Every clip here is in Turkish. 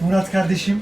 Murat kardeşim,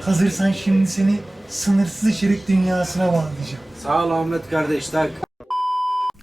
hazırsan şimdi seni sınırsız içerik dünyasına bağlayacağım. Sağ ol Ahmet kardeş tak.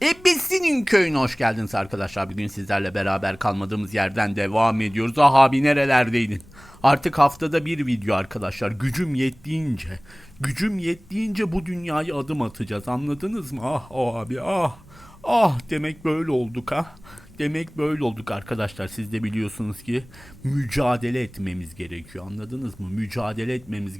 Ebesinin köyüne hoş geldiniz arkadaşlar. Bugün sizlerle beraber kalmadığımız yerden devam ediyoruz. Ah abi nerelerdeydin? Artık haftada bir video arkadaşlar. Gücüm yettiğince, gücüm yettiğince bu dünyaya adım atacağız. Anladınız mı? Ah o abi ah. Ah demek böyle olduk ha. Demek böyle olduk arkadaşlar. Siz de biliyorsunuz ki mücadele etmemiz gerekiyor. Anladınız mı? Mücadele etmemiz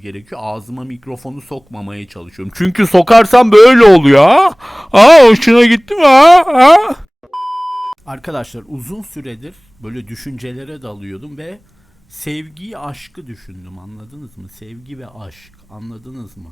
gerekiyor. Ağzıma mikrofonu sokmamaya çalışıyorum. Çünkü sokarsam böyle oluyor ha. Aa hoşuna gitti mi ha? ha? Arkadaşlar uzun süredir böyle düşüncelere dalıyordum ve sevgiyi aşkı düşündüm anladınız mı? Sevgi ve aşk anladınız mı?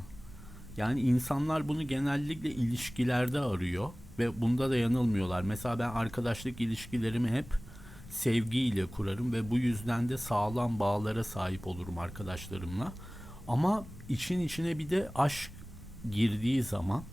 Yani insanlar bunu genellikle ilişkilerde arıyor ve bunda da yanılmıyorlar. Mesela ben arkadaşlık ilişkilerimi hep sevgiyle kurarım ve bu yüzden de sağlam bağlara sahip olurum arkadaşlarımla. Ama için içine bir de aşk girdiği zaman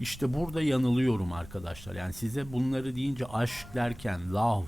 işte burada yanılıyorum arkadaşlar. Yani size bunları deyince aşk derken love,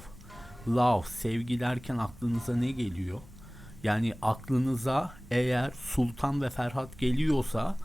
love, sevgi derken aklınıza ne geliyor? Yani aklınıza eğer Sultan ve Ferhat geliyorsa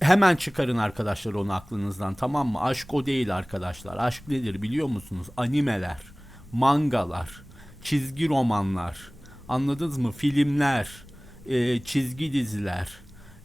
hemen çıkarın arkadaşlar onu aklınızdan tamam mı? Aşk o değil arkadaşlar. Aşk nedir biliyor musunuz? Animeler, mangalar, çizgi romanlar, anladınız mı? Filmler, e, çizgi diziler,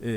e,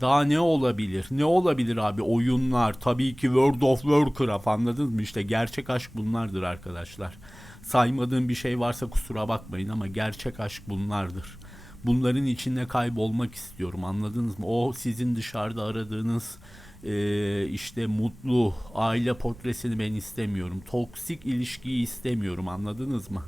daha ne olabilir? Ne olabilir abi? Oyunlar, tabii ki World of Warcraft anladınız mı? İşte gerçek aşk bunlardır arkadaşlar. Saymadığım bir şey varsa kusura bakmayın ama gerçek aşk bunlardır. Bunların içinde kaybolmak istiyorum anladınız mı? O sizin dışarıda aradığınız e, işte mutlu aile portresini ben istemiyorum. Toksik ilişkiyi istemiyorum anladınız mı?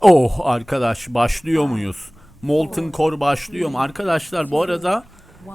Oh arkadaş başlıyor muyuz? Molten Core başlıyor mu? Arkadaşlar bu arada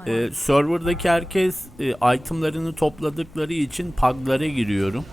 e, serverdaki herkes e, itemlarını topladıkları için paglara giriyorum.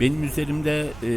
Benim üzerimde e,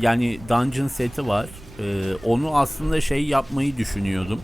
yani dungeon seti var. E, onu aslında şey yapmayı düşünüyordum.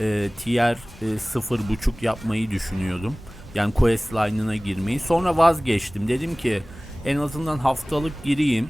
E, tier e, sıfır buçuk yapmayı düşünüyordum. Yani quest line'ına girmeyi. Sonra vazgeçtim. Dedim ki en azından haftalık gireyim.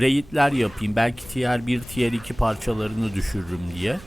Raid'ler yapayım. Belki tier 1, tier 2 parçalarını düşürürüm diye.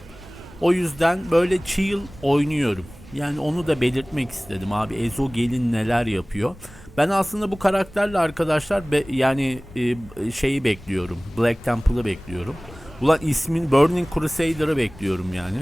O yüzden böyle chill oynuyorum. Yani onu da belirtmek istedim abi. Ezo gelin neler yapıyor. Ben aslında bu karakterle arkadaşlar be- yani e, şeyi bekliyorum. Black Temple'ı bekliyorum. Ulan ismin Burning Crusader'ı bekliyorum yani.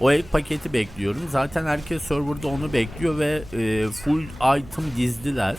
O ek paketi bekliyorum. Zaten herkes serverda onu bekliyor ve e, full item dizdiler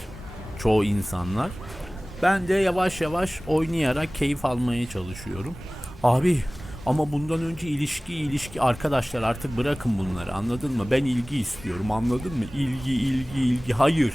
çoğu insanlar. Ben de yavaş yavaş oynayarak keyif almaya çalışıyorum. Abi ama bundan önce ilişki ilişki arkadaşlar artık bırakın bunları anladın mı? Ben ilgi istiyorum anladın mı? İlgi ilgi ilgi hayır.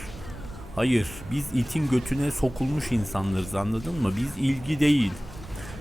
Hayır biz itin götüne sokulmuş insanlarız anladın mı? Biz ilgi değil.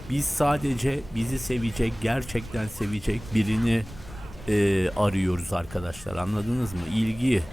Biz sadece bizi sevecek, gerçekten sevecek birini e, arıyoruz arkadaşlar. Anladınız mı? İlgi.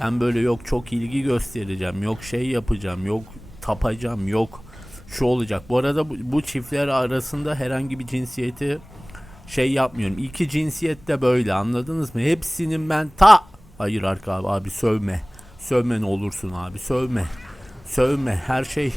Ben böyle yok çok ilgi göstereceğim, yok şey yapacağım, yok tapacağım, yok şu olacak. Bu arada bu, bu çiftler arasında herhangi bir cinsiyeti şey yapmıyorum. İki cinsiyet de böyle anladınız mı? Hepsinin ben ta hayır arka abi, abi sövme. Sövme ne olursun abi sövme. Sövme her şey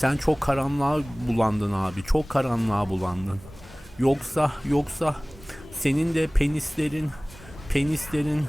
sen çok karanlığa bulandın abi. Çok karanlığa bulandın. Yoksa yoksa senin de penislerin penislerin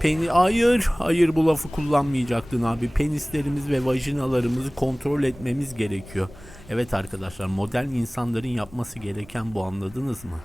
peni hayır hayır bu lafı kullanmayacaktın abi. Penislerimiz ve vajinalarımızı kontrol etmemiz gerekiyor. Evet arkadaşlar modern insanların yapması gereken bu anladınız mı?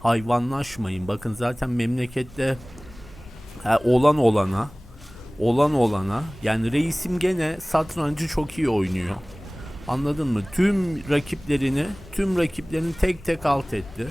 Hayvanlaşmayın. Bakın zaten memlekette ha, olan olana olan olana yani reisim gene satrancı çok iyi oynuyor. Anladın mı? Tüm rakiplerini, tüm rakiplerini tek tek alt etti.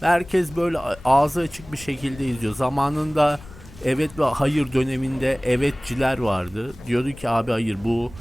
Herkes böyle ağzı açık bir şekilde izliyor. Zamanında evet ve hayır döneminde evetçiler vardı. Diyordu ki abi hayır bu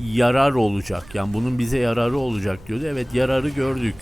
yarar olacak. Yani bunun bize yararı olacak diyordu. Evet yararı gördük.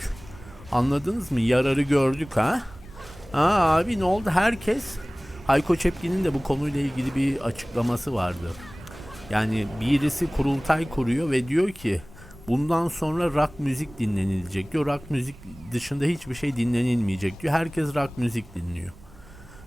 Anladınız mı? Yararı gördük ha? Ha abi ne oldu? Herkes Hayko Çepkin'in de bu konuyla ilgili bir açıklaması vardı. Yani birisi kurultay kuruyor ve diyor ki bundan sonra rock müzik dinlenilecek diyor. Rock müzik dışında hiçbir şey dinlenilmeyecek diyor. Herkes rock müzik dinliyor.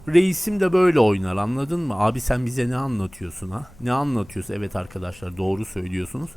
Reisim de böyle oynar anladın mı? Abi sen bize ne anlatıyorsun ha? Ne anlatıyorsun? Evet arkadaşlar doğru söylüyorsunuz.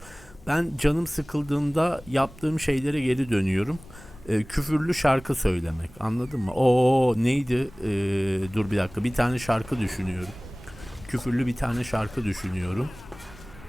Ben canım sıkıldığında yaptığım şeylere geri dönüyorum. e, küfürlü şarkı söylemek. Anladın mı? O neydi? E, dur bir dakika. Bir tane şarkı düşünüyorum. Küfürlü bir tane şarkı düşünüyorum.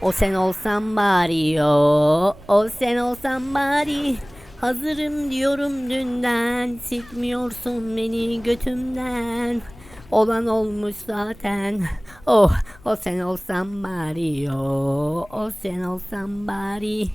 O sen olsan bari yo, o sen olsan bari. Hazırım diyorum dünden, sikmiyorsun beni götümden. Olan olmuş zaten. Oh, o sen olsan bari yo, o sen olsan bari.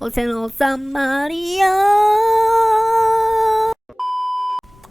O sen olsan bari yo.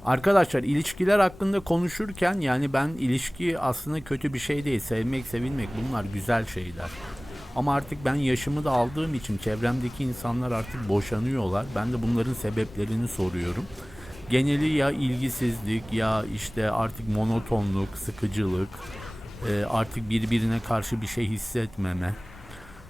Arkadaşlar ilişkiler hakkında konuşurken yani ben ilişki aslında kötü bir şey değil. Sevmek, sevilmek bunlar güzel şeyler. Ama artık ben yaşımı da aldığım için çevremdeki insanlar artık boşanıyorlar. Ben de bunların sebeplerini soruyorum. Geneli ya ilgisizlik ya işte artık monotonluk, sıkıcılık, e, artık birbirine karşı bir şey hissetmeme.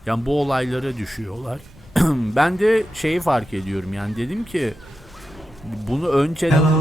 Yani bu olaylara düşüyorlar. ben de şeyi fark ediyorum yani dedim ki bunu friend.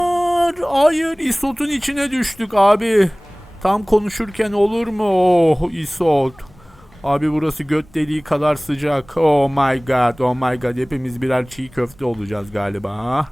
Hayır, hayır isotun içine düştük abi. Tam konuşurken olur mu? Oh isot. Abi burası göt deliği kadar sıcak. Oh my god, oh my god. Hepimiz birer çiğ köfte olacağız galiba.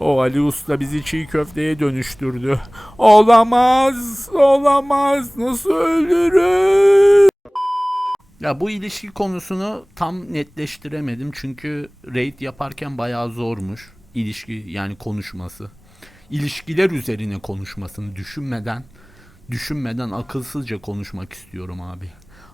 O Ali Usta bizi çiğ köfteye dönüştürdü. Olamaz, olamaz. Nasıl ölürüz? Ya bu ilişki konusunu tam netleştiremedim çünkü raid yaparken bayağı zormuş ilişki yani konuşması. İlişkiler üzerine konuşmasını düşünmeden düşünmeden akılsızca konuşmak istiyorum abi.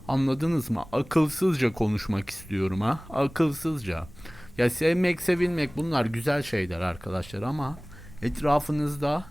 Anladınız mı? Akılsızca konuşmak istiyorum ha. Akılsızca. Ya sevmek, sevilmek bunlar güzel şeyler arkadaşlar ama etrafınızda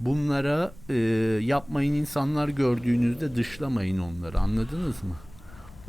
bunlara e, yapmayın insanlar gördüğünüzde dışlamayın onları. Anladınız mı?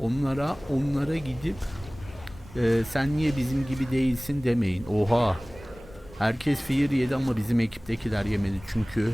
Onlara onlara gidip e, sen niye bizim gibi değilsin demeyin. Oha. Herkes fear yedi ama bizim ekiptekiler yemedi çünkü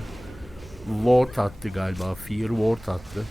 ward attı galiba. Fear ward attı.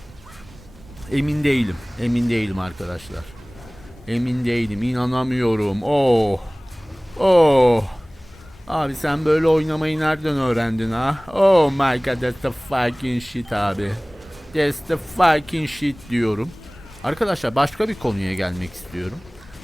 Emin değilim. Emin değilim arkadaşlar. Emin değilim. inanamıyorum. Oh. Oh. Abi sen böyle oynamayı nereden öğrendin ha? Oh my god that's the fucking shit abi. That's the fucking shit diyorum. Arkadaşlar başka bir konuya gelmek istiyorum.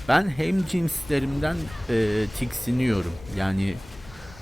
Ben hem cinslerimden e, tiksiniyorum. Yani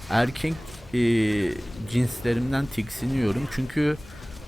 erkek e, cinslerimden tiksiniyorum. Çünkü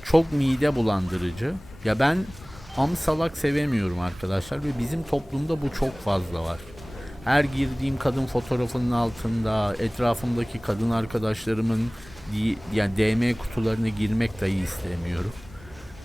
çok mide bulandırıcı. Ya ben am salak sevemiyorum arkadaşlar ve bizim toplumda bu çok fazla var. Her girdiğim kadın fotoğrafının altında etrafımdaki kadın arkadaşlarımın yani DM kutularına girmek dahi istemiyorum.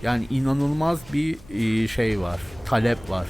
Yani inanılmaz bir e, şey var, talep var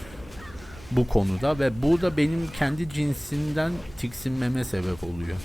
bu konuda ve bu da benim kendi cinsinden tiksinmeme sebep oluyor.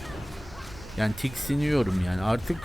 Yani tiksiniyorum yani artık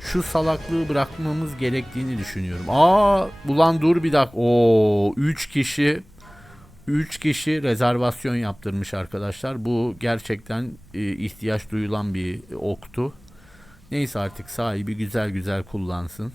şu salaklığı bırakmamız gerektiğini düşünüyorum. Aa ulan dur bir dakika. Oo 3 kişi 3 kişi rezervasyon yaptırmış arkadaşlar. Bu gerçekten e, ihtiyaç duyulan bir oktu. Neyse artık sahibi güzel güzel kullansın.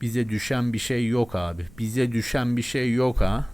Bize düşen bir şey yok abi. Bize düşen bir şey yok ha.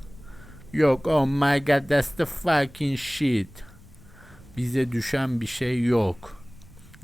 Yok. Oh my god that's the fucking shit. Bize düşen bir şey yok.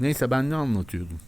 Neyse ben ne anlatıyordum?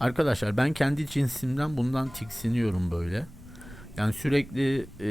Arkadaşlar ben kendi cinsimden bundan tiksiniyorum böyle. Yani sürekli e,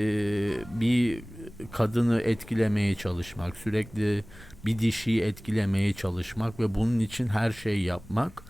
bir kadını etkilemeye çalışmak, sürekli bir dişiyi etkilemeye çalışmak ve bunun için her şeyi yapmak.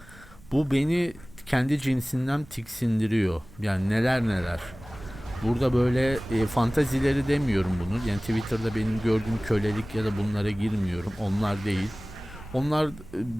Bu beni kendi cinsinden tiksindiriyor. Yani neler neler. Burada böyle e, fantazileri demiyorum bunu. Yani Twitter'da benim gördüğüm kölelik ya da bunlara girmiyorum. Onlar değil. Onlar e,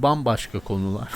bambaşka konular.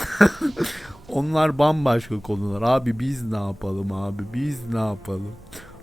Onlar bambaşka konular. Abi biz ne yapalım abi? Biz ne yapalım?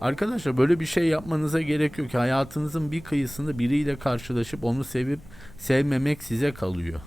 Arkadaşlar böyle bir şey yapmanıza gerek yok. Hayatınızın bir kıyısında biriyle karşılaşıp onu sevip sevmemek size kalıyor.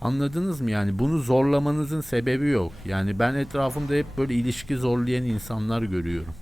Anladınız mı yani bunu zorlamanızın sebebi yok. Yani ben etrafımda hep böyle ilişki zorlayan insanlar görüyorum.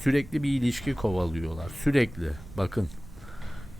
Sürekli bir ilişki kovalıyorlar. Sürekli. Bakın.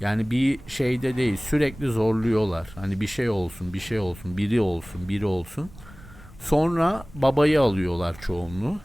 Yani bir şeyde değil. Sürekli zorluyorlar. Hani bir şey olsun, bir şey olsun, biri olsun, biri olsun. Sonra babayı alıyorlar çoğunluğu.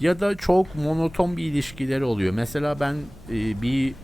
Ya da çok monoton bir ilişkileri oluyor. Mesela ben e, bir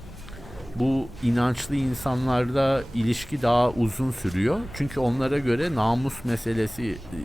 bu inançlı insanlarda ilişki daha uzun sürüyor. Çünkü onlara göre namus meselesi e,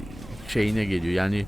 şeyine geliyor. Yani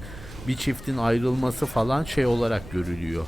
bir çiftin ayrılması falan şey olarak görülüyor.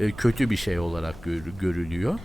E, kötü bir şey olarak gör- görülüyor.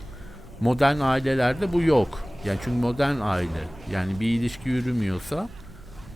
Modern ailelerde bu yok. Yani çünkü modern aile yani bir ilişki yürümüyorsa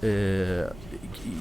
eee,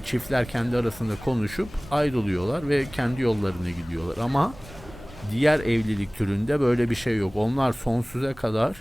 çiftler kendi arasında konuşup ayrılıyorlar ve kendi yollarına gidiyorlar. Ama diğer evlilik türünde böyle bir şey yok. Onlar sonsuza kadar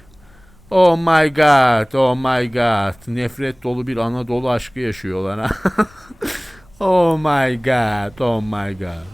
Oh my god, oh my god. Nefret dolu bir Anadolu aşkı yaşıyorlar oh my god, oh my god.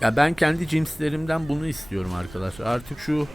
Ya ben kendi cimslerimden bunu istiyorum arkadaşlar. Artık şu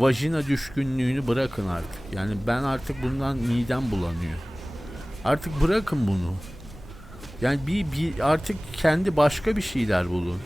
vajina düşkünlüğünü bırakın artık. Yani ben artık bundan midem bulanıyor. Artık bırakın bunu. Yani bir, bir artık kendi başka bir şeyler bulun.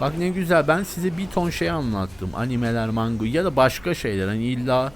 Bak ne güzel ben size bir ton şey anlattım. Animeler, manga ya da başka şeyler. Hani illa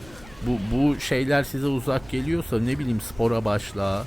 bu bu şeyler size uzak geliyorsa ne bileyim spora başla.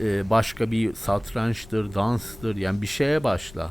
e, başka bir satrançtır, danstır yani bir şeye başla.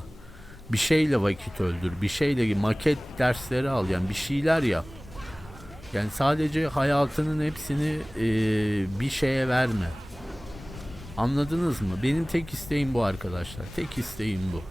Bir şeyle vakit öldür. Bir şeyle maket dersleri al yani bir şeyler yap. Yani sadece hayatının hepsini e, bir şeye verme. Anladınız mı? Benim tek isteğim bu arkadaşlar. Tek isteğim bu.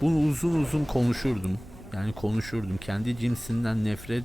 Bunu uzun uzun konuşurdum. Yani konuşurdum. Kendi cinsinden nefret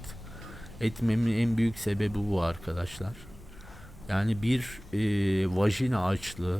etmemin en büyük sebebi bu arkadaşlar. Yani bir e, vajina açlığı.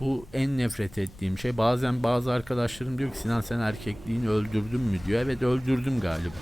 Bu en nefret ettiğim şey. Bazen bazı arkadaşlarım diyor ki Sinan sen erkekliğini öldürdün mü diyor. Evet öldürdüm galiba.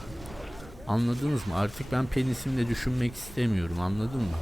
Anladınız mı? Artık ben penisimle düşünmek istemiyorum. Anladın mı?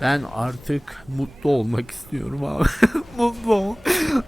Ben artık mutlu olmak istiyorum abi. mutlu ol.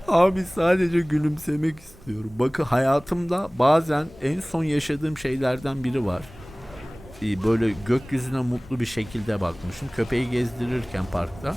Abi sadece gülümsemek istiyorum. Bakın hayatımda bazen en son yaşadığım şeylerden biri var. Ee, Böyle gökyüzüne mutlu bir şekilde bakmışım. Köpeği gezdirirken parkta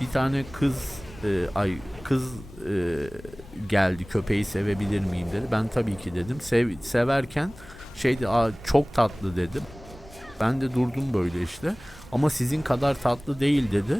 bir tane kız e, ay kız e, geldi köpeği sevebilir miyim dedi. Ben tabii ki dedim. Sev, severken şeydi Aa, çok tatlı dedim. Ben de durdum böyle işte. Ama sizin kadar tatlı değil dedi.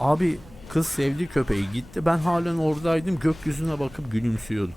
Abi kız sevdi köpeği gitti. Ben halen oradaydım. Gökyüzüne bakıp gülümsüyordum.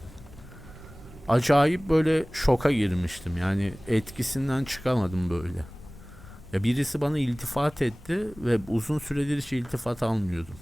Acayip böyle şoka girmiştim. Yani etkisinden çıkamadım böyle. Ya birisi bana iltifat etti ve uzun süredir hiç iltifat almıyordum.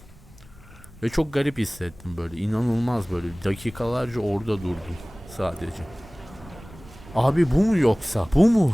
Ve çok garip hissettim böyle. İnanılmaz böyle. Dakikalarca orada durdum sadece. Abi bu mu yoksa? Bu mu?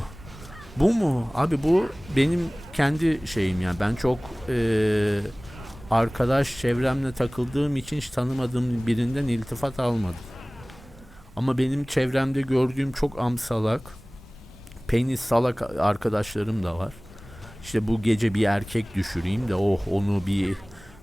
Bu mu? Abi bu benim kendi şeyim yani. Ben çok eee, arkadaş çevremle takıldığım için hiç tanımadığım birinden iltifat almadım. Ama benim çevremde gördüğüm çok amsalak, penis salak arkadaşlarım da var. İşte bu gece bir erkek düşüreyim de oh onu bir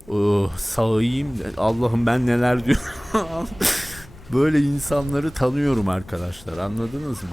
oh, sağayım. Allah'ım ben neler diyorum. Böyle insanları tanıyorum arkadaşlar. Anladınız mı?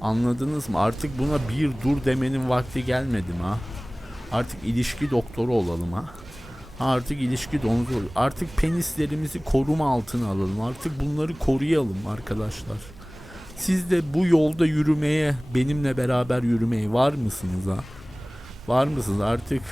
Anladınız mı? Artık buna bir dur demenin vakti gelmedi mi ha? Artık ilişki doktoru olalım ha. Artık ilişki doktoru. Artık penislerimizi koruma altına alalım. Artık bunları koruyalım arkadaşlar. Siz de bu yolda yürümeye, benimle beraber yürümeye var mısınız ha? Var mısınız? Artık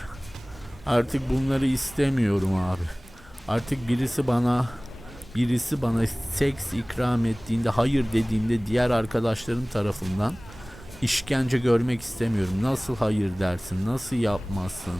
artık bunları istemiyorum abi. Artık birisi bana birisi bana seks ikram ettiğinde hayır dediğinde diğer arkadaşlarım tarafından işkence görmek istemiyorum. Nasıl hayır dersin? Nasıl yapmazsın?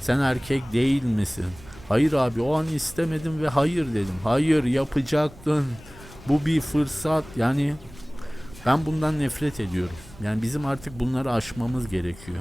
Sen erkek değil misin? Hayır abi o an istemedim ve hayır dedim. Hayır yapacaktın. Bu bir fırsat. Yani ben bundan nefret ediyorum. Yani bizim artık bunları aşmamız gerekiyor.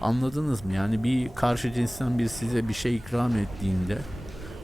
Anladınız mı? Yani bir karşı cinsten bir size bir şey ikram ettiğinde,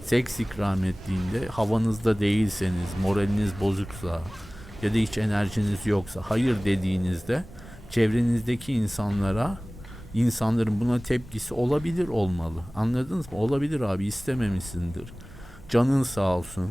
seks ikram ettiğinde, havanızda değilseniz, moraliniz bozuksa ya da hiç enerjiniz yoksa, hayır dediğinizde çevrenizdeki insanlara insanların buna tepkisi olabilir olmalı. Anladınız mı? Olabilir abi istememişsindir. Canın sağ olsun.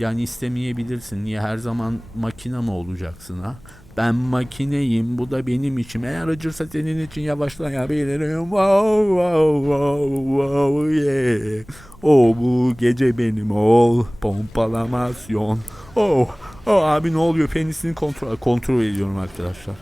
Yani istemeyebilirsin. Niye her zaman makine mi olacaksın ha? Ben makineyim. Bu da benim için. Eğer acırsa senin için yavaşlayabilirim. Wow wow wow wow yeah. Oh bu gece benim ol. Pompalamasyon. Oh. Oh abi ne oluyor? Penisini kontrol kontrol ediyorum arkadaşlar.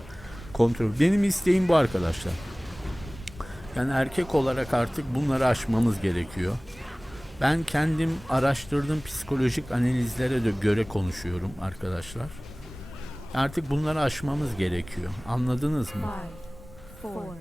Kontrol. Benim isteğim bu arkadaşlar. Yani erkek olarak artık bunları aşmamız gerekiyor. Ben kendim araştırdığım psikolojik analizlere de göre konuşuyorum arkadaşlar. Artık bunları aşmamız gerekiyor. Anladınız mı?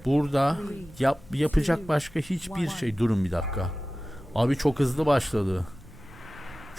Burada yap, yapacak başka hiçbir şey. Durun bir dakika. Abi çok hızlı başladı.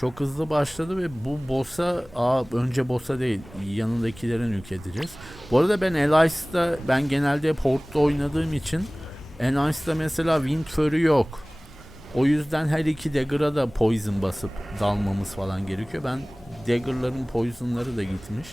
Çok hızlı başladı ve bu boss'a aa, önce boss'a değil yanındakilere nük edeceğiz. Bu arada ben Elice'da ben genelde Horde'da oynadığım için Elice'da mesela Wind Fury yok. O yüzden her iki dagger'a da poison basıp dalmamız falan gerekiyor. Ben dagger'ların poison'ları da gitmiş.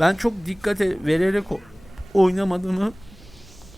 Ben çok dikkat e- vererek oynamadığımı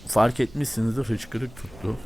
fark etmişsinizdir. Hıçkırık tuttu.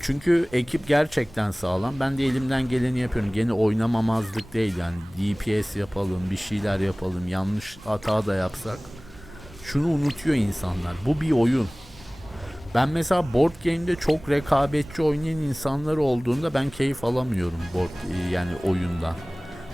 Çünkü ekip gerçekten sağlam. Ben de elimden geleni yapıyorum. Gene oynamamazlık değil yani. DPS yapalım, bir şeyler yapalım. Yanlış hata da yapsak. Şunu unutuyor insanlar. Bu bir oyun. Ben mesela board game'de çok rekabetçi oynayan insanlar olduğunda ben keyif alamıyorum board e, yani oyundan.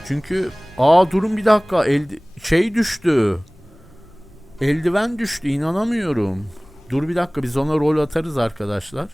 Çünkü aa durun bir dakika elde, şey düştü. Eldiven düştü inanamıyorum. Dur bir dakika biz ona rol atarız arkadaşlar.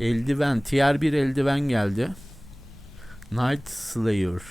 Eldiven tier 1 eldiven geldi. Night Slayer.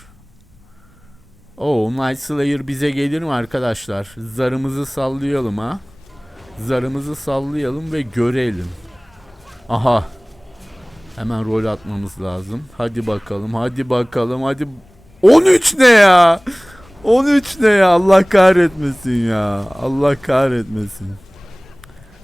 Oo Night Slayer bize gelir mi arkadaşlar? Zarımızı sallayalım ha. Zarımızı sallayalım ve görelim. Aha. Hemen rol atmamız lazım. Hadi bakalım, hadi bakalım, hadi. 13 ne ya? 13 ne ya? Allah kahretmesin ya. Allah kahretmesin.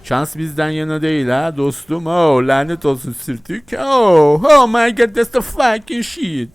Şans bizden yana değil ha dostum. Oh lanet olsun sürtük. Oh, oh my god that's the fucking shit.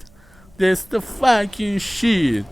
That's the fucking shit.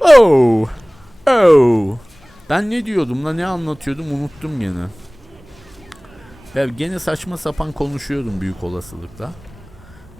Oh. Oh. Ben ne diyordum la ne anlatıyordum unuttum gene. Ya gene saçma sapan konuşuyordum büyük olasılıkla.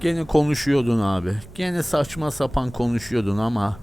Gene konuşuyordun abi. Gene saçma sapan konuşuyordun ama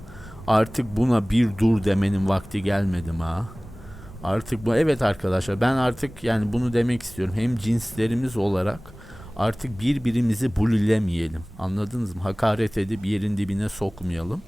artık buna bir dur demenin vakti gelmedi mi ha? Artık bu evet arkadaşlar ben artık yani bunu demek istiyorum. Hem cinslerimiz olarak artık birbirimizi bulilemeyelim. Anladınız mı? Hakaret edip yerin dibine sokmayalım.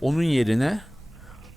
Onun yerine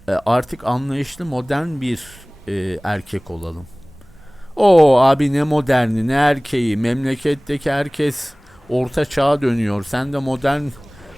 e, artık anlayışlı modern bir e, erkek olalım. O abi ne moderni ne erkeği memleketteki herkes orta çağa dönüyor. Sen de modern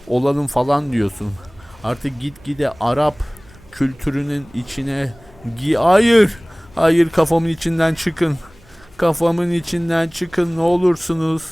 olalım falan diyorsun. Artık gitgide Arap kültürünün içine gi hayır hayır kafamın içinden çıkın. Kafamın içinden çıkın ne olursunuz.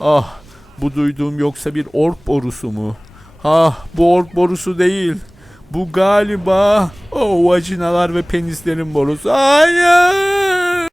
Ah bu duyduğum yoksa bir ork borusu mu? Ah bu ork borusu değil. Bu galiba o vajinalar ve penislerin borusu. Hayır.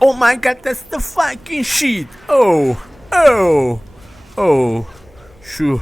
Oh my god that's the fucking shit. Oh. Oh. Oh. Şu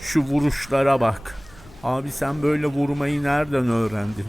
şu vuruşlara bak. Abi sen böyle vurmayı nereden öğrendin?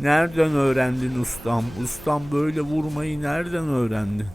Nereden öğrendin ustam? Ustam böyle vurmayı nereden öğrendin?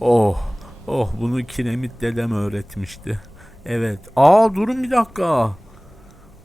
Oh. Oh bunu kiremit dedem öğretmişti. Evet. Aa durun bir dakika.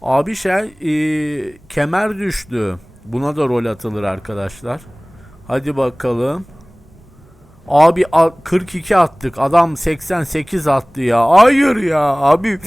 Abi şey e, kemer düştü. Buna da rol atılır arkadaşlar. Hadi bakalım. Abi a- 42 attık. Adam 88 attı ya. Hayır ya abi.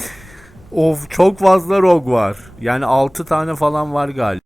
Of çok fazla rog var. Yani 6 tane falan var galiba.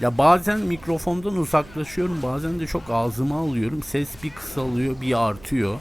Ya bazen mikrofondan uzaklaşıyorum. Bazen de çok ağzıma alıyorum. Ses bir kısalıyor bir artıyor.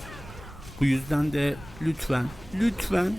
Bu yüzden de lütfen lütfen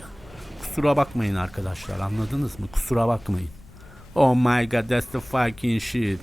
kusura bakmayın arkadaşlar anladınız mı? Kusura bakmayın. Oh my god that's the fucking shit.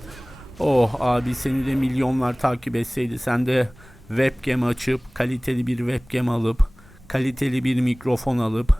Oh abi seni de milyonlar takip etseydi sen de webcam açıp kaliteli bir webcam alıp kaliteli bir mikrofon alıp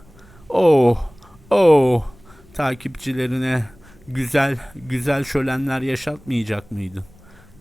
oh oh takipçilerine güzel güzel şölenler yaşatmayacak mıydın?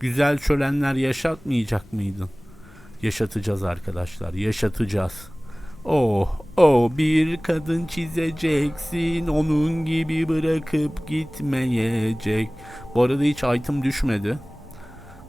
Güzel şölenler yaşatmayacak mıydın? Yaşatacağız arkadaşlar yaşatacağız. Oh, oh bir kadın çizeceksin onun gibi bırakıp gitmeyecek. Bu arada hiç item düşmedi.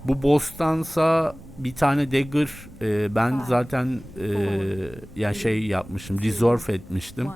Bu boss'tansa bir tane dagger e, ben zaten e, ya şey yapmışım resolve etmiştim.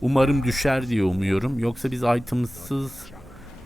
Umarım düşer diye umuyorum. Yoksa biz itemsız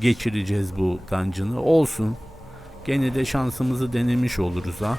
geçireceğiz bu dungeon'ı. Olsun. Gene de şansımızı denemiş oluruz ha.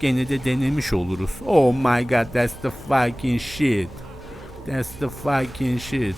Gene de denemiş oluruz. Oh my god that's the fucking shit. That's the fucking shit.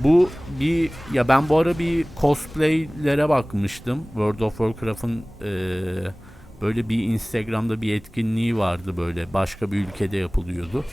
Bu bir ya ben bu ara bir cosplaylere bakmıştım. World of Warcraft'ın eee, böyle bir Instagram'da bir etkinliği vardı böyle başka bir ülkede yapılıyordu.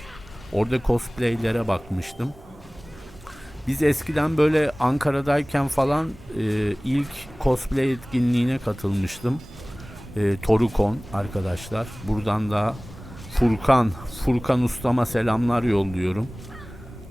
Orada cosplaylere bakmıştım. Biz eskiden böyle Ankara'dayken falan eee, ilk cosplay etkinliğine katılmıştım. Eee Torukon arkadaşlar. Buradan da Furkan, Furkan ustama selamlar yolluyorum.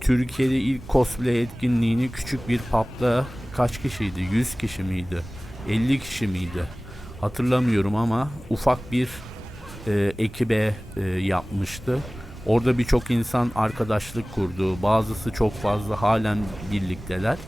Türkiye'de ilk cosplay etkinliğini küçük bir pub'da kaç kişiydi? 100 kişi miydi? 50 kişi miydi? Hatırlamıyorum ama ufak bir e, ekibe e, yapmıştı. Orada birçok insan arkadaşlık kurdu. Bazısı çok fazla halen birlikteler.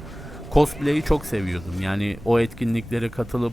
Cosplay'i çok seviyordum. Yani o etkinliklere katılıp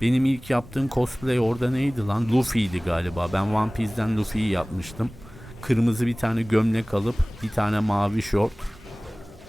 benim ilk yaptığım cosplay orada neydi lan? Luffy'ydi galiba. Ben One Piece'den Luffy'yi yapmıştım. Kırmızı bir tane gömlek alıp bir tane mavi şort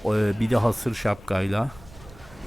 e, bir de hasır şapkayla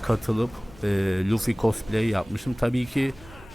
katılıp e, Luffy cosplay yapmıştım. Tabii ki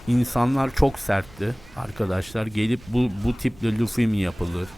insanlar çok sertti arkadaşlar. Gelip bu bu tiple Luffy mi yapılır?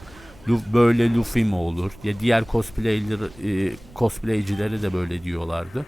Böyle Luffy mi olur? Ya diğer cosplayler e, cosplaycilere de böyle diyorlardı.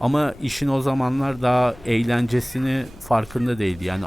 Ama işin o zamanlar daha eğlencesini farkında değildi. Yani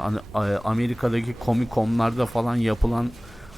Amerika'daki Comic Con'larda falan yapılan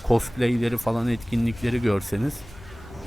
cosplayleri falan etkinlikleri görseniz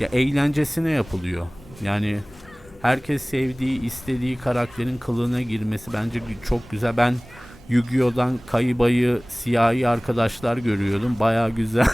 ya eğlencesine yapılıyor. Yani herkes sevdiği, istediği karakterin kılığına girmesi bence çok güzel. Ben Yu-Gi-Oh'dan Kayıba'yı siyahi arkadaşlar görüyordum. Baya güzel.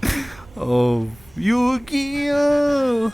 oh, Yu-Gi-Oh!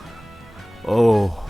Oh.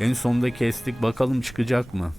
En sonunda kestik. Bakalım çıkacak mı?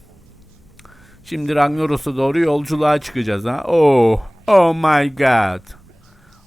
Şimdi Ragnaros'a doğru yolculuğa çıkacağız ha. Oh. Oh my god.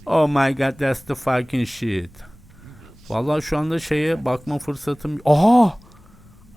Oh my god that's the fucking shit. Vallahi şu anda şeye bakma fırsatım... Aha!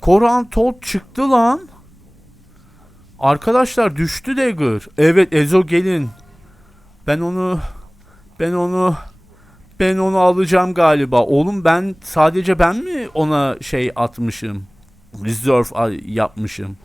Koran Todd çıktı lan. Arkadaşlar düştü Dagger. Evet Ezo gelin. Ben onu... Ben onu... Ben onu alacağım galiba. Oğlum ben sadece ben mi ona şey atmışım? Reserve yapmışım.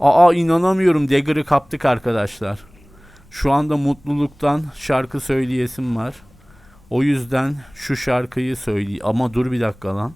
Aa inanamıyorum. Dagger'ı kaptık arkadaşlar. Şu anda mutluluktan şarkı söyleyesim var. O yüzden şu şarkıyı söyley. Ama dur bir dakika lan.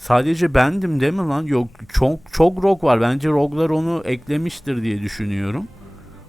Sadece bendim değil mi lan? Yok çok çok rock var. Bence rocklar onu eklemiştir diye düşünüyorum.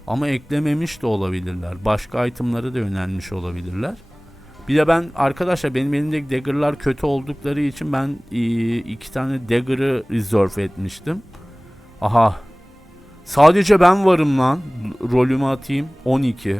Ama eklememiş de olabilirler. Başka itemlara da yönelmiş olabilirler. Bir de ben arkadaşlar benim elimdeki dagger'lar kötü oldukları için ben e, iki tane dagger'ı reserve etmiştim. Aha. Sadece ben varım lan. Rolümü atayım. 12.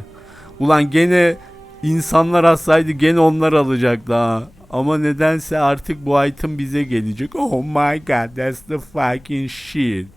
Ulan gene insanlar alsaydı gene onlar alacaktı ha. Ama nedense artık bu item bize gelecek. Oh my god that's the fucking shit.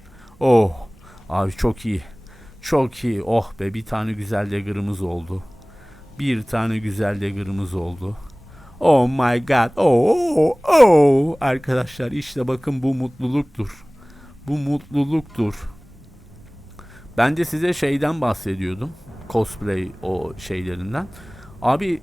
Oh. Abi çok iyi. Çok iyi. Oh be bir tane güzel dagger'ımız oldu. Bir tane güzel dagger'ımız oldu. Oh my god. Oh, oh, oh. Arkadaşlar işte bakın bu mutluluktur. Bu mutluluktur. Ben de size şeyden bahsediyordum. Cosplay o şeylerinden. Abi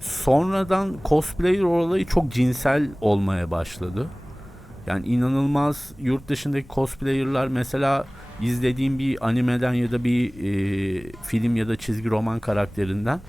sonradan cosplay olayı çok cinsel olmaya başladı. Yani inanılmaz yurt dışındaki cosplayerlar mesela izlediğim bir animeden ya da bir e, film ya da çizgi roman karakterinden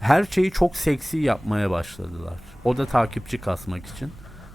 her şeyi çok seksi yapmaya başladılar. O da takipçi kasmak için.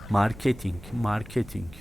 Marketing, marketing.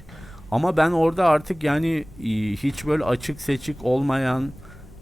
Ama ben orada artık yani e, hiç böyle açık seçik olmayan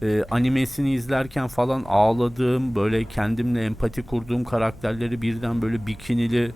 e, animesini izlerken falan ağladığım böyle kendimle empati kurduğum karakterleri birden böyle bikinili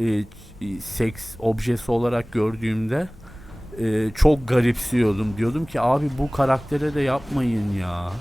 e, e, seks objesi olarak gördüğümde e, çok garipsiyordum. Diyordum ki abi bu karaktere de yapmayın ya.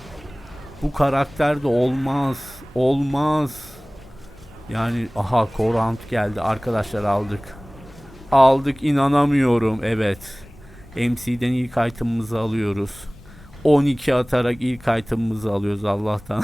Bu karakter de olmaz. Olmaz. Yani aha Korant geldi. Arkadaşlar aldık. Aldık inanamıyorum. Evet. MC'den ilk item'ımızı alıyoruz. 12 atarak ilk item'ımızı alıyoruz Allah'tan.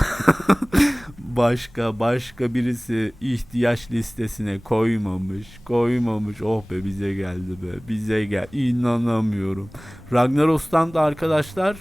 başka başka birisi ihtiyaç listesine koymamış. Koymamış. Oh be bize geldi be. Bize gel. İnanamıyorum. Ragnaros'tan da arkadaşlar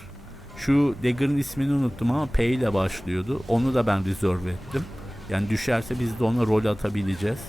şu Dagger'ın ismini unuttum ama P ile başlıyordu. Onu da ben reserve ettim. Yani düşerse biz de ona rol atabileceğiz.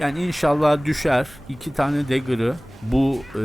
Yani inşallah düşer. iki tane Dagger'ı bu e,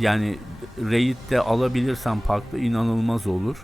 yani Raid'de alabilirsem parkta inanılmaz olur.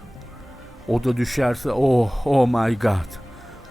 O da düşerse oh oh my god.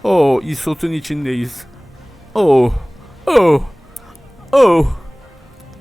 Oh isotun içindeyiz. Oh oh oh.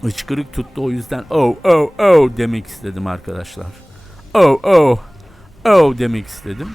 Hıçkırık tuttu o yüzden oh oh oh demek istedim arkadaşlar. Oh oh oh demek istedim.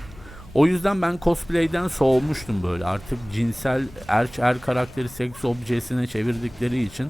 O yüzden ben cosplay'den soğumuştum böyle. Artık cinsel er, er karakteri seks objesine çevirdikleri için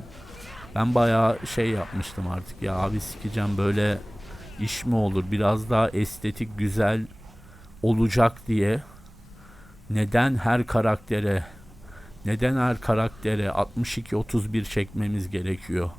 ben bayağı şey yapmıştım artık ya abi sikeceğim böyle iş mi olur biraz daha estetik güzel olacak diye neden her karaktere Neden her karaktere 62-31 çekmemiz gerekiyor?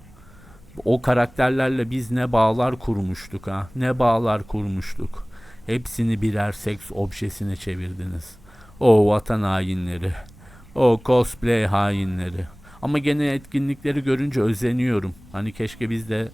O karakterlerle biz ne bağlar kurmuştuk ha? Ne bağlar kurmuştuk? Hepsini birer seks objesine çevirdiniz. O vatan hainleri. O cosplay hainleri. Ama gene etkinlikleri görünce özeniyorum. Hani keşke biz de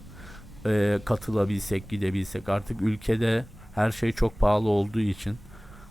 e, katılabilsek, gidebilsek. Artık ülkede her şey çok pahalı olduğu için.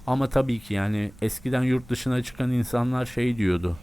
Ama tabii ki yani eskiden yurt dışına çıkan insanlar şey diyordu.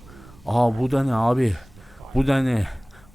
Aa bu da ne abi? Bu da ne?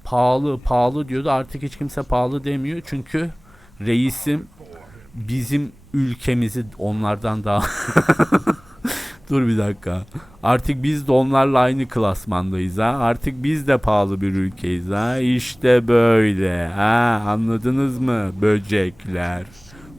Pahalı, pahalı diyordu. Artık hiç kimse pahalı demiyor. Çünkü reisim bizim ülkemizi onlardan daha Dur bir dakika. Artık biz de onlarla aynı klasmandayız ha. Artık biz de pahalı bir ülkeyiz ha. İşte böyle. Ha anladınız mı? Böcekler.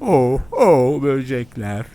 Oh oh böcekler.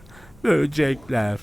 Böcekler.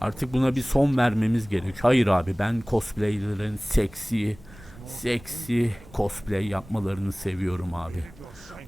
Artık buna bir son vermemiz gerek. Hayır abi ben cosplaylerin seksi seksi cosplay yapmalarını seviyorum abi.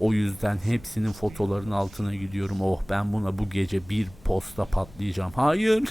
O yüzden hepsinin fotolarının altına gidiyorum. Oh ben buna bu gece bir posta patlayacağım. Hayır.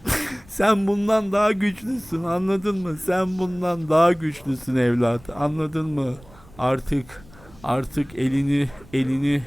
Sen bundan daha güçlüsün anladın mı? Sen bundan daha güçlüsün evlat. Anladın mı? Artık artık elini elini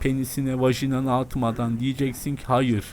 penisine vajinana atmadan diyeceksin ki hayır.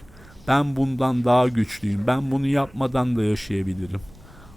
Ben bundan daha güçlüyüm. Ben bunu yapmadan da yaşayabilirim.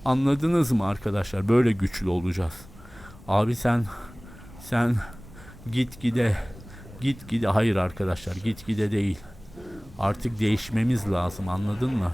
Anladınız mı arkadaşlar? Böyle güçlü olacağız. Abi sen sen git gide git gide hayır arkadaşlar git gide değil. Artık değişmemiz lazım anladın mı?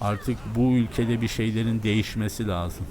Artık bu ülkede bir şeylerin değişmesi lazım.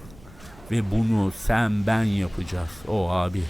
Ve bunu sen ben yapacağız. O abi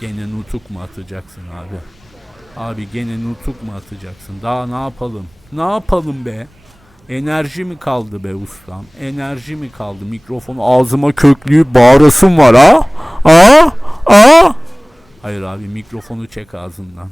gene nutuk mu atacaksın abi? Abi gene nutuk mu atacaksın? Daha ne yapalım? Ne yapalım be? Enerji mi kaldı be ustam? Enerji mi kaldı? Mikrofonu ağzıma kökleyip bağırasım var? Ha? Ha? Hayır abi mikrofonu çek ağzından.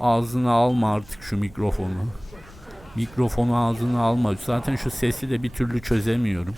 Ağzına alma artık şu mikrofonu. Mikrofonu ağzına alma. Zaten şu sesi de bir türlü çözemiyorum.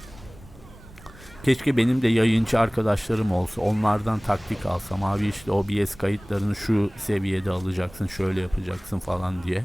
Keşke benim de yayıncı arkadaşlarım olsa. Onlardan taktik alsam. Abi işte OBS kayıtlarını şu seviyede alacaksın. Şöyle yapacaksın falan diye.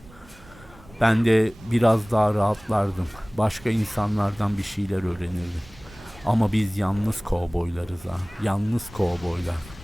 Ben de biraz daha rahatlardım. Başka insanlardan bir şeyler öğrenirdim. Ama biz yalnız kovboylarız ha. Yalnız kovboylar.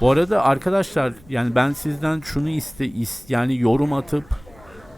Bu arada arkadaşlar yani ben sizden şunu iste is, yani yorum atıp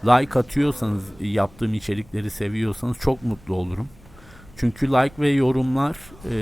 like atıyorsanız yaptığım içerikleri seviyorsanız çok mutlu olurum. Çünkü like ve yorumlar eee,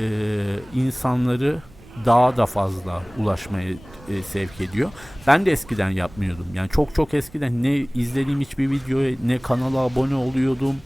insanları daha da fazla ulaşmaya e, sevk ediyor. Ben de eskiden yapmıyordum. Yani çok çok eskiden ne izlediğim hiçbir videoya ne kanala abone oluyordum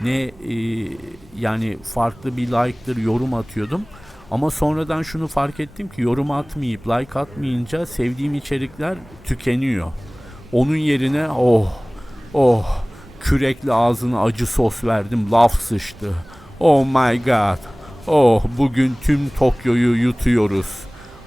ne e, yani farklı bir like'dır yorum atıyordum. Ama sonradan şunu fark ettim ki yorum atmayıp like atmayınca sevdiğim içerikler tükeniyor. Onun yerine oh oh kürekli ağzına acı sos verdim laf sıçtı. Oh my god. Oh bugün tüm Tokyo'yu yutuyoruz.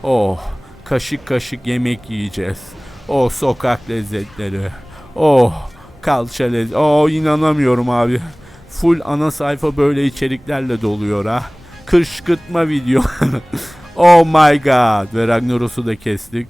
Oh kaşık kaşık yemek yiyeceğiz. Oh sokak lezzetleri. Oh kalça lezzet. Oh inanamıyorum abi. Full ana sayfa böyle içeriklerle doluyor ha. Kışkırtma video. oh my god. Ve Ragnaros'u da kestik.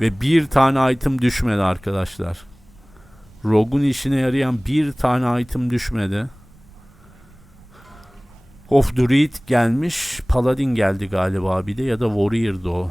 Ve bir tane item düşmedi arkadaşlar. Rogue'un işine yarayan bir tane item düşmedi. Of Druid gelmiş. Paladin geldi galiba bir de ya da Warrior'dı o.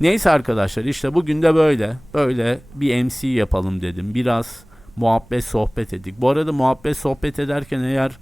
Neyse arkadaşlar işte bugün de böyle. Böyle bir MC yapalım dedim. Biraz muhabbet sohbet ettik. Bu arada muhabbet sohbet ederken eğer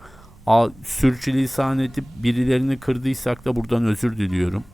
sürçülisan edip birilerini kırdıysak da buradan özür diliyorum.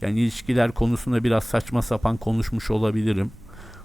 Yani ilişkiler konusunda biraz saçma sapan konuşmuş olabilirim.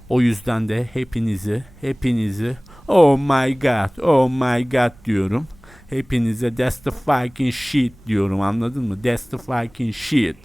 O yüzden de hepinizi, hepinizi oh my god, oh my god diyorum. Hepinize that's the fucking shit diyorum anladın mı? That's the fucking shit.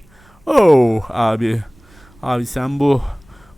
Oh abi. Abi sen bu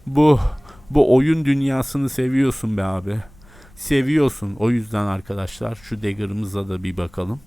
bu bu oyun dünyasını seviyorsun be abi. Seviyorsun. O yüzden arkadaşlar şu dagger'ımıza da bir bakalım.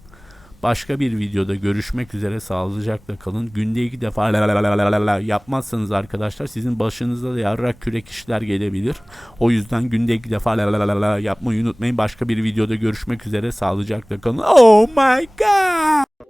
Başka bir videoda görüşmek üzere sağlıcakla kalın. Günde iki defa yapmazsanız arkadaşlar sizin başınıza da yarrak kürek işler gelebilir. O yüzden günde iki defa yapmayı unutmayın. Başka bir videoda görüşmek üzere sağlıcakla kalın. Oh my god.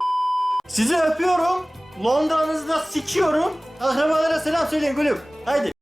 Sizi öpüyorum. Londra'nızda sikiyorum. Akrabalara selam söyleyin gülüm. Haydi.